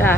จ้ะ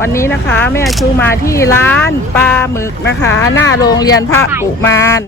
วันนี้นะคะแม่ชูมาที่ร้านปลาหมึกนะคะ หน้าโรงเรียนพระกุมาร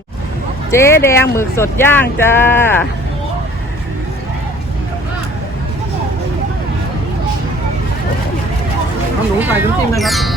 เจ๊แดงหมึกสดย่างจ้าข้าหนูใส่น้ำจิ้มนะครับ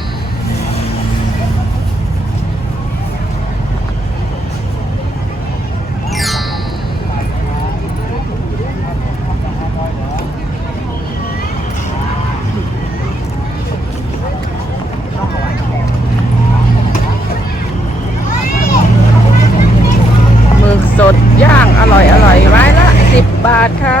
ทค่ะ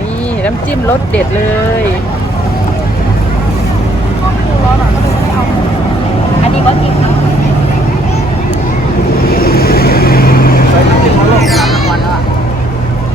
นี่น้ำจิ้มรสเด็ดเลยอันนี้ก็กิงนะ ใส่น้ำจิ้มมาลงร้านรางวัลแล้วอะ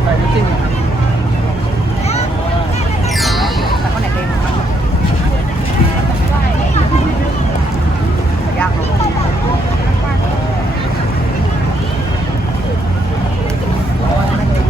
ใส่น้ำจิ้มนะครับ แต่คนไหนเองยากเนอะ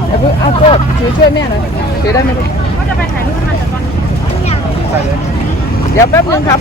เดี๋ยวเพิ่งเอาโกดถือ ช่วยแม่หน่อยถือได้ไหมลูกก็จะไปถ่ายรูปมาแต่ตอนนี้ใส่เลยเดี๋ยวแป๊บนึงครับ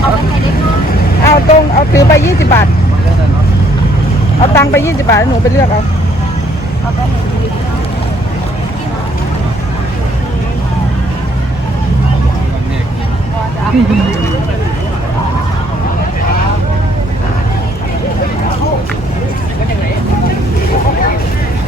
เอาไปถ่ายเล็กน้อยเอาตรงเอาถือไปยอะเลยเนาะเอาตังค์ไป20บาทแล้วหนูไปเลือกเอาเอาไปถ่ายรูปบริ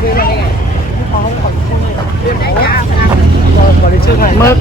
ชื่อไทย หมึก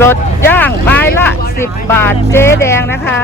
สดย่างไม้ละ 10 บาทเจ๊แดงนะคะ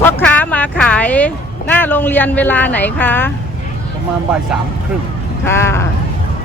พ่อค้ามาขายหน้าโรงเรียนเวลาไหนคะ ประมาณบ่ายสามครึ่งค่ะ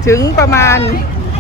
ถึงประมาณ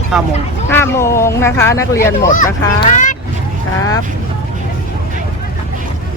ห้าโมง5โมงนะคะ นักเรียนหมดนะคะครับ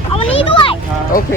เอาวันนี้ด้วย โอเค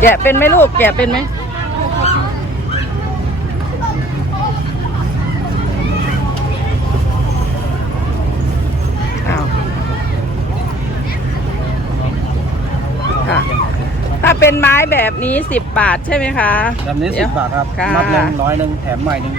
แกะเป็นไหมลูก แกะเป็นไหมอ้าวค่ะถ้าเป็นไม้แบบนี้10บาทใช่ไหมคะแบบนี้สิบบาทครับค่ะมัดหนึ่งร้อยหนึ่งแถมใหม่หนึ่ง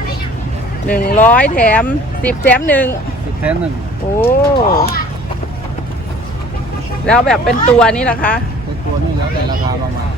หนึ่งร้อยแถมสิบแถมหนึ่งสิบแถมหนึ่งโอ้แล้วแบบเป็นตัวนี้ล่ะคะ เป็นตัวนี้แล้วแต่ราคาประมาณ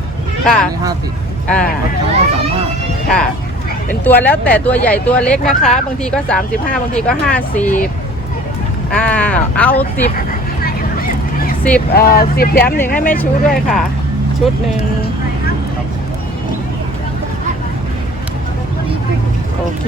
ค่ะอันนี้ห้าสิบอ่าใช้ก็สามห้าค่ะ เป็นตัวแล้วแต่ตัวใหญ่ตัวเล็กนะคะ บางทีก็ 35 บางทีก็50อ่าเอา10 10เอ่อ10แถมหนึ่งให้แม่ชูด้วยค่ะ ชุดหนึ่งโอเค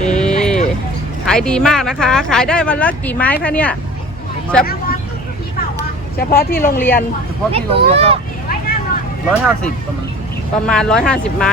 ขายดีมากนะคะ ขายได้วันละกี่ไม้คะเนี่ย เฉพเฉพาะที่โรงเรียน เฉพาะที่โรงเรียนก็ร้อยห้าสิบประมาณ ประมาณ 150 ไม้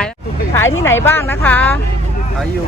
ขายที่ไหนบ้างนะคะ ขายอยู่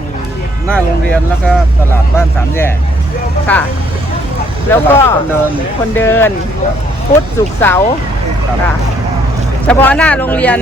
หน้าโรงเรียนแล้วก็ตลาดบ้านสามแยก ค่ะ แล้วก็ตลาดคนเดินคนเดิน พุธศุกร์เสาร์ครับ ค่ะ เฉพาะหน้าโรงเรียน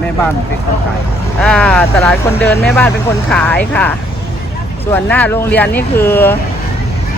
แม่บ้านเป็นคนขายอ่าตลาดคนเดินแม่บ้านเป็นคนขายค่ะ ส่วนหน้าโรงเรียนนี่คือ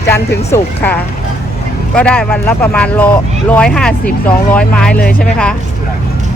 จันทร์ถึงศุกร์ค่ะ ก็ได้วันละประมาณร้อยห้าสิบสองร้อยไม้เลยใช่ไหมคะ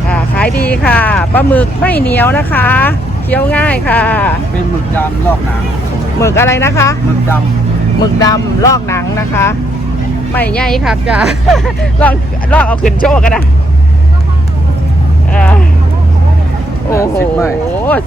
ค่ะขายดีค่ะปลาหมึกไม่เหนียวนะคะเคี้ยวง่ายค่ะ เป็นหมึกดำลอกหนังหมึกอะไรนะคะหมึกดหมึกดำลอกหนังนะคะ ไม่ใหญ่ครับจ้ะลองลอกเอาขึ้นโชว์กันนะเอ่อโอ้โห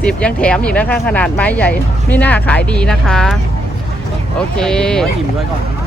สิบยังแถมอีกนะคะ ขนาดไม้ใหญ่ไม่น่าขายดีนะคะ โอเคำไว้อิ่มไว้ก่อนใค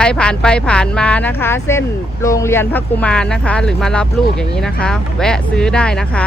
รผ่านไปผ่านมานะคะ เส้นโรงเรียนพระกุมารนะคะ หรือมารับลูกอย่างนี้นะคะ แวะซื้อได้นะคะ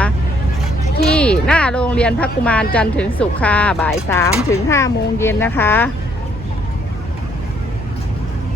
ที่หน้าโรงเรียนพระกุมารจันถึงสุขค่ะบ่ายสามถึงห้าโมงเย็นนะคะ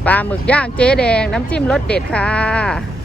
ปลาหมึกย่างเจ๊แดงน้ำจิ้มรสเด็ดค่ะ